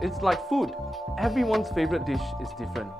It's like food. Everyone's favorite dish is different.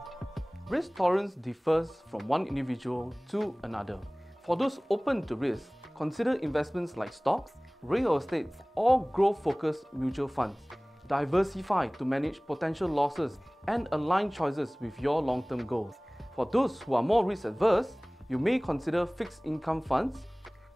Risk tolerance differs from one individual to another. For those open to risk, consider investments like stocks, real estate, or growth focused mutual funds. Diversify to manage potential losses and align choices with your long term goals. For those who are more risk-averse, you may consider fixed income funds.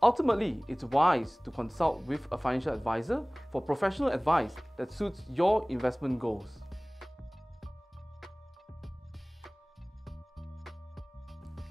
Ultimately, it's wise to consult with a financial advisor for professional advice that suits your investment goals.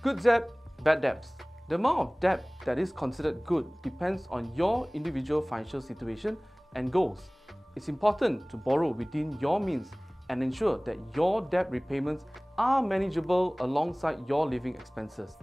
Good debt, bad debts. The amount of debt that is considered good depends on your individual financial situation and goals. It's important to borrow within your means and ensure that your debt repayments are manageable alongside your living expenses.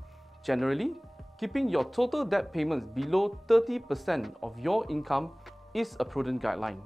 Generally, keeping your total debt payments below 30% of your income is a prudent guideline.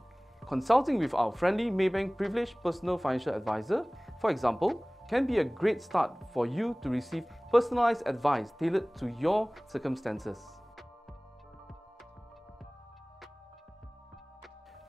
Consulting with our friendly Maybank Privileged Personal Financial Advisor, for example, can be a great start for you to receive personalized advice tailored to your circumstances.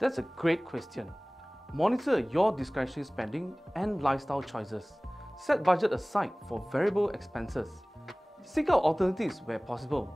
That's a great question. Monitor your discretionary spending and lifestyle choices. Set budget aside for variable expenses. Seek out alternatives where possible.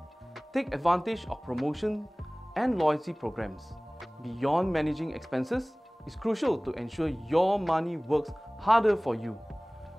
Take advantage of promotion and loyalty programs. Beyond managing expenses, it's crucial to ensure your money works harder for you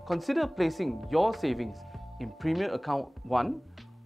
consider placing your savings in Premier Account 1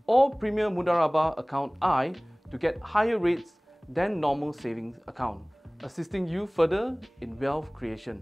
or Premier Mudharabah Account I to get higher rates than normal savings account, assisting you further in wealth creation.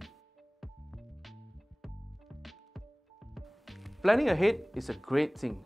Planning ahead is a great thing.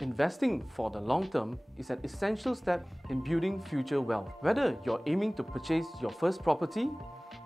Investing for the long term is an essential step in building future wealth. Whether you're aiming to purchase your first property,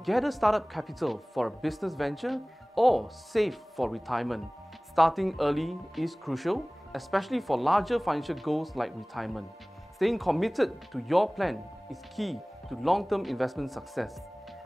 gather startup capital for a business venture, or save for retirement. Starting early is crucial, especially for larger financial goals like retirement. Staying committed to your plan is key to long term investment success.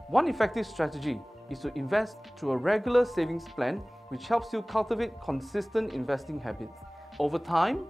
One effective strategy is to invest through a regular savings plan which helps you cultivate consistent investing habits. Over time,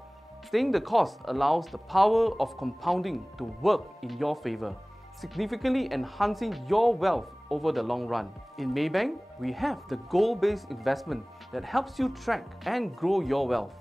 staying the course allows the power of compounding to work in your favor significantly enhancing your wealth over the long run. In Maybank, we have the goal based investment that helps you track and grow your wealth.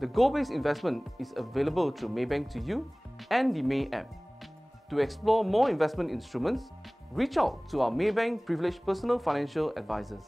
The goal based investment is available through Maybank2u and the MAE app. To explore more investment instruments, reach out to our Maybank Privileged Personal Financial Advisors.